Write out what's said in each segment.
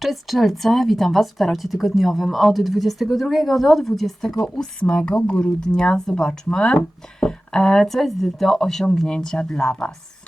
Cześć witam Was w tarocie tygodniowym od 22 do 28 grudnia. Zobaczmy, e, co jest do osiągnięcia dla Was.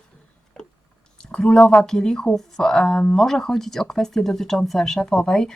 Królowa kielichów e, może chodzić o kwestie dotyczące szefowej,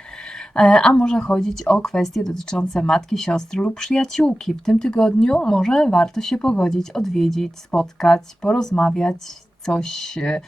e, a może chodzić o kwestie dotyczące matki, siostry lub przyjaciółki. W tym tygodniu może warto się pogodzić, odwiedzić, spotkać, porozmawiać, coś e,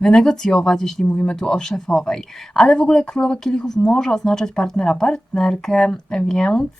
wynegocjować, jeśli mówimy tu o szefowej. Ale w ogóle królowa kielichów może oznaczać partnera, partnerkę, więc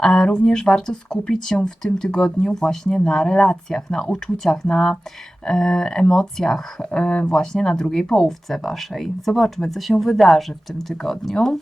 e, również warto skupić się w tym tygodniu właśnie na relacjach, na uczuciach, na e, emocjach, właśnie na drugiej połówce waszej. Zobaczmy, co się wydarzy w tym tygodniu.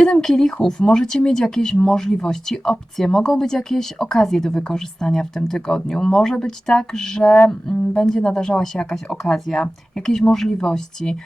Siedem kielichów. Możecie mieć jakieś możliwości, opcje. Mogą być jakieś okazje do wykorzystania w tym tygodniu. Może być tak, że mm, będzie nadarzała się jakaś okazja, jakieś możliwości,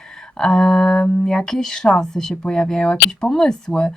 jakieś szanse się pojawiają, jakieś pomysły,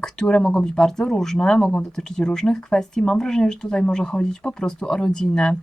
które mogą być bardzo różne, mogą dotyczyć różnych kwestii. Mam wrażenie, że tutaj może chodzić po prostu o rodzinę.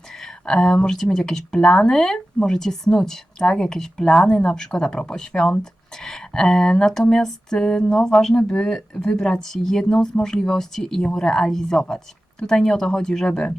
E, możecie mieć jakieś plany, możecie snuć, tak? Jakieś plany, na przykład a propos świąt. E, Natomiast y, no, ważne, by wybrać jedną z możliwości i ją realizować. Tutaj nie o to chodzi, żeby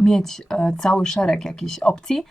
mieć e, cały szereg jakichś opcji,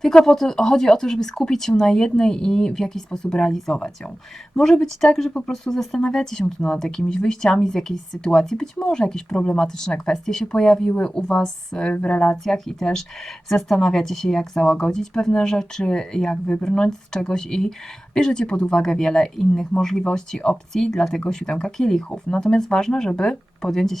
tylko po to, chodzi o to, żeby skupić się na jednej i w jakiś sposób realizować ją. Może być tak, że po prostu zastanawiacie się tu nad jakimiś wyjściami z jakiejś sytuacji, być może jakieś problematyczne kwestie się pojawiły u Was e, w relacjach i też zastanawiacie się, jak załagodzić pewne rzeczy, jak wybrnąć z czegoś i bierzecie pod uwagę wiele innych możliwości, opcji, dlatego siódemka kielichów. Natomiast ważne, żeby podjąć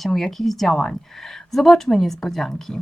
się jakichś działań. Zobaczmy niespodzianki.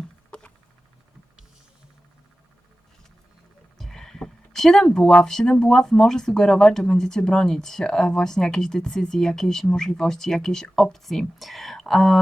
Siedem buław. Siedem buław może sugerować, że będziecie bronić e, właśnie jakiejś decyzji, jakiejś możliwości, jakiejś opcji.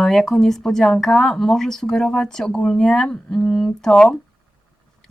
Jako niespodzianka może sugerować ogólnie mm, to,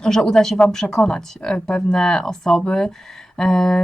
że uda się Wam przekonać e, pewne osoby,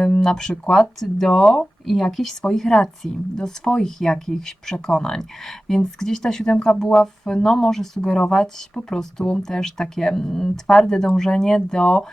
na przykład do jakichś swoich racji, do swoich jakichś przekonań. Więc gdzieś ta siódemka buław no, może sugerować po prostu też takie mm, twarde dążenie do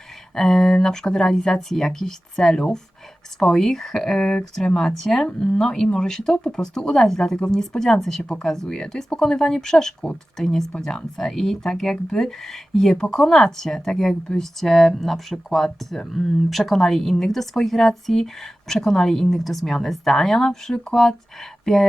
na przykład realizacji jakichś celów swoich, e, które macie, no i może się to po prostu udać, dlatego w niespodziance się pokazuje. To jest pokonywanie przeszkód w tej niespodziance i tak jakby je pokonacie, tak jakbyście na przykład mm, przekonali innych do swoich racji, przekonali innych do zmiany zdania na przykład,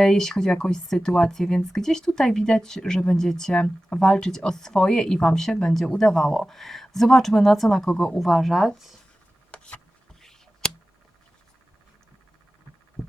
jeśli chodzi o jakąś sytuację, więc gdzieś tutaj widać, że będziecie walczyć o swoje i Wam się będzie udawało. Zobaczmy na co, na kogo uważać.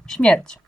Śmierć.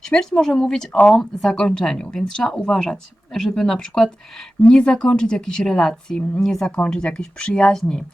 Śmierć może mówić o zakończeniu, więc trzeba uważać, żeby na przykład nie zakończyć jakiejś relacji, nie zakończyć jakiejś przyjaźni.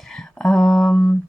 Um,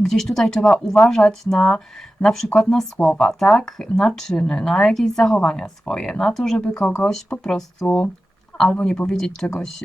gdzieś tutaj trzeba uważać na na przykład na słowa, tak? Na czyny, na jakieś zachowania swoje, na to, żeby kogoś po prostu albo nie powiedzieć czegoś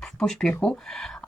w pośpiechu,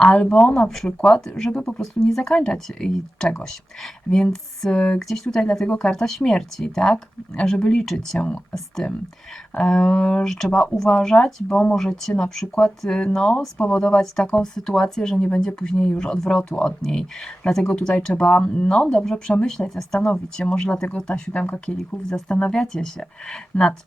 albo na przykład, żeby po prostu nie zakończać y, czegoś. Więc y, gdzieś tutaj dlatego karta śmierci, tak? Żeby liczyć się z tym, e, że trzeba uważać, bo możecie na przykład y, no, spowodować taką sytuację, że nie będzie później już odwrotu od niej. Dlatego tutaj trzeba no, dobrze przemyśleć, zastanowić się. Może dlatego ta siódemka kielichów zastanawiacie się nad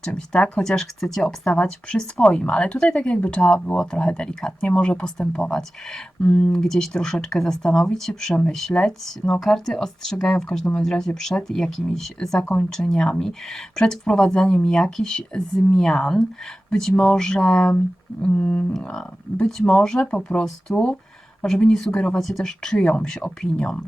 czymś, tak? Chociaż chcecie obstawać przy swoim, ale tutaj tak jakby trzeba było trochę delikatnie może postępować. Mm, Gdzieś troszeczkę zastanowić się, przemyśleć. No, karty ostrzegają w każdym razie przed jakimiś zakończeniami, przed wprowadzeniem jakichś zmian. Być może, mm, być może po prostu żeby nie sugerować się też czyjąś opinią,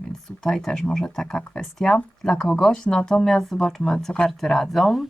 więc tutaj też może taka kwestia dla kogoś. Natomiast zobaczmy, co karty radzą.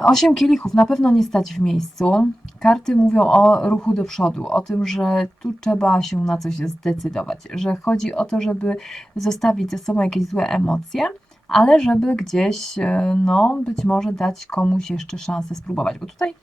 Osiem kielichów na pewno nie stać w miejscu. Karty mówią o ruchu do przodu, o tym, że tu trzeba się na coś zdecydować, że chodzi o to, żeby zostawić ze sobą jakieś złe emocje, ale żeby gdzieś, e, no, być może dać komuś jeszcze szansę spróbować. Bo tutaj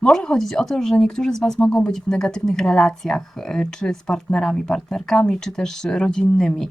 może chodzić o to, że niektórzy z Was mogą być w negatywnych relacjach, e, czy z partnerami, partnerkami, czy też rodzinnymi.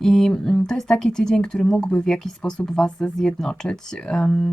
I mm, to jest taki tydzień, który mógłby w jakiś sposób Was zjednoczyć.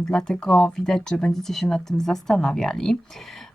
Dlatego widać, że będziecie się nad tym zastanawiali.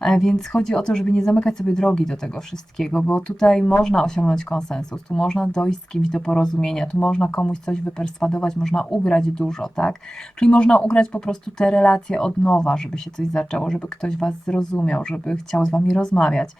E, Więc chodzi o to, żeby nie zamykać sobie drogi do tego wszystkiego, bo tutaj można osiągnąć konsensus, tu można dojść z kimś do porozumienia, tu można komuś coś wyperswadować, można ugrać dużo, tak? Czyli można ugrać po prostu te relacje od nowa, żeby się coś zaczęło, żeby ktoś Was zrozumiał, żeby chciał z Wami rozmawiać.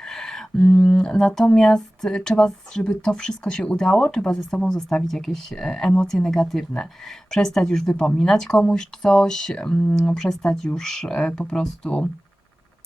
Mm, Natomiast y, trzeba, żeby to wszystko się udało, trzeba ze sobą zostawić jakieś e, emocje negatywne. Przestać już wypominać komuś coś, mm, przestać już e, po prostu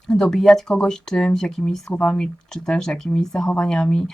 dobijać kogoś czymś, jakimiś słowami, czy też jakimiś zachowaniami,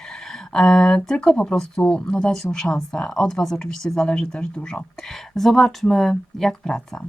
e, tylko po prostu no, dać tą szansę. Od Was oczywiście zależy też dużo. Zobaczmy, jak praca.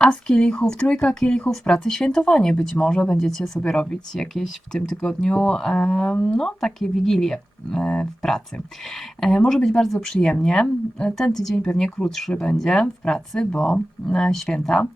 A z kielichów, trójka kielichów pracy, świętowanie być może będziecie sobie robić jakieś w tym tygodniu, em, no takie wigilie e, w pracy. E, Może być bardzo przyjemnie. E, Ten tydzień pewnie krótszy będzie w pracy, bo e, święta,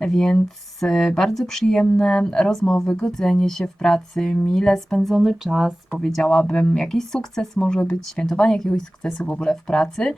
więc e, bardzo przyjemne rozmowy, godzenie się w pracy, mile spędzony czas, powiedziałabym, jakiś sukces może być, świętowanie jakiegoś sukcesu w ogóle w pracy.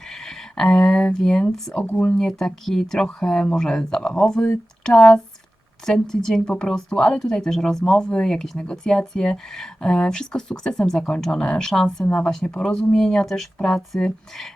E, więc ogólnie taki trochę może zabawowy czas, ten tydzień po prostu, ale tutaj też rozmowy, jakieś negocjacje, e, wszystko z sukcesem zakończone, szanse na właśnie porozumienia też w pracy,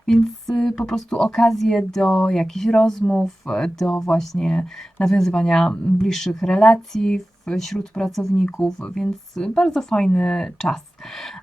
więc y, po prostu okazje do jakichś rozmów, do właśnie nawiązywania bliższych relacji wśród pracowników, więc bardzo fajny czas.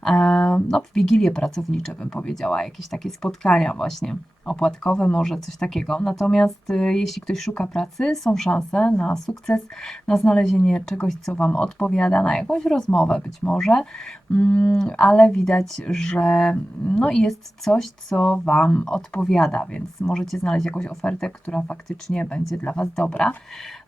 E, No, w wigilie pracownicze bym powiedziała, jakieś takie spotkania właśnie opłatkowe, może coś takiego. Natomiast y, jeśli ktoś szuka pracy, są szanse na sukces, na znalezienie czegoś, co Wam odpowiada, na jakąś rozmowę być może, mm, ale widać, że no, jest coś, co Wam odpowiada, więc możecie znaleźć jakąś ofertę, która faktycznie będzie dla Was dobra.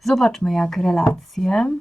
Zobaczmy, jak relacje.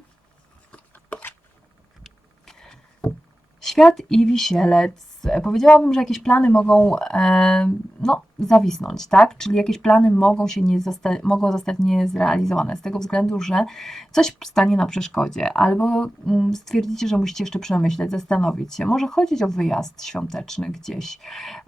Świat i wisielec. Powiedziałabym, że jakieś plany mogą e, no, zawisnąć, tak? Czyli jakieś plany mogą się nie zosta mogą zostać niezrealizowane z tego względu, że coś stanie na przeszkodzie, albo mm, stwierdzicie, że musicie jeszcze przemyśleć, zastanowić się. Może chodzić o wyjazd świąteczny gdzieś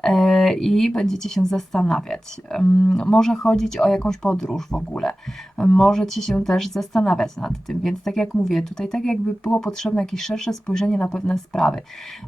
e, i będziecie się zastanawiać. Ym, Może chodzić o jakąś podróż w ogóle. Możecie się też zastanawiać nad tym, więc tak jak mówię, tutaj tak jakby było potrzebne jakieś szersze spojrzenie na pewne sprawy.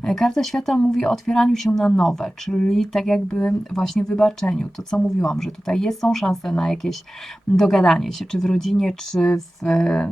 E, Karta świata mówi o otwieraniu się na nowe, czyli tak jakby właśnie wybaczeniu. To co mówiłam, że tutaj jest, są szanse na jakieś dogadanie się, czy w rodzinie, czy w,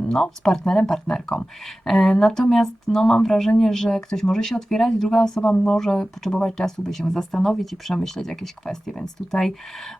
no, z partnerem, partnerką. E, Natomiast no, mam wrażenie, że ktoś może się otwierać, druga osoba może potrzebować czasu, by się zastanowić i przemyśleć jakieś kwestie, więc tutaj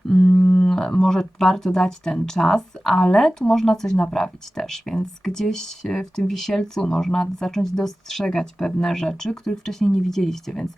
mm, może warto dać ten czas, ale tu można coś naprawić też, więc gdzieś e, w tym wisielcu można zacząć dostrzegać pewne rzeczy, których wcześniej nie widzieliście, więc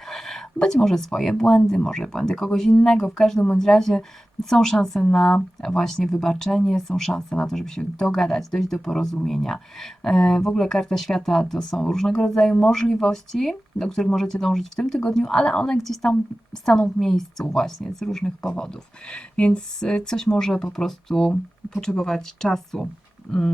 być może swoje błędy, może błędy kogoś innego. W każdym bądź razie są szanse na właśnie wybaczenie, są szanse na to, żeby się dogadać, dojść do porozumienia. E, W ogóle karta świata to są różnego rodzaju możliwości, do których możecie dążyć w tym tygodniu, ale one gdzieś tam staną w miejscu właśnie z różnych powodów. Więc e, coś może po prostu potrzebować czasu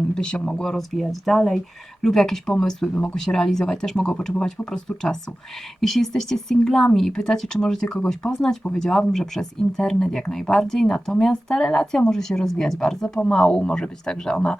by się mogło rozwijać dalej, lub jakieś pomysły by mogły się realizować, też mogą potrzebować po prostu czasu. Jeśli jesteście singlami i pytacie, czy możecie kogoś poznać, powiedziałabym, że przez internet jak najbardziej, natomiast ta relacja może się rozwijać bardzo pomału, może być tak, że ona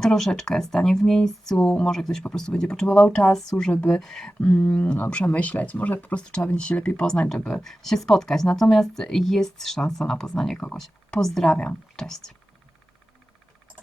troszeczkę stanie w miejscu, może ktoś po prostu będzie potrzebował czasu, żeby mm, no, przemyśleć, może po prostu trzeba będzie się lepiej poznać, żeby się spotkać, natomiast jest szansa na poznanie kogoś. Pozdrawiam, cześć.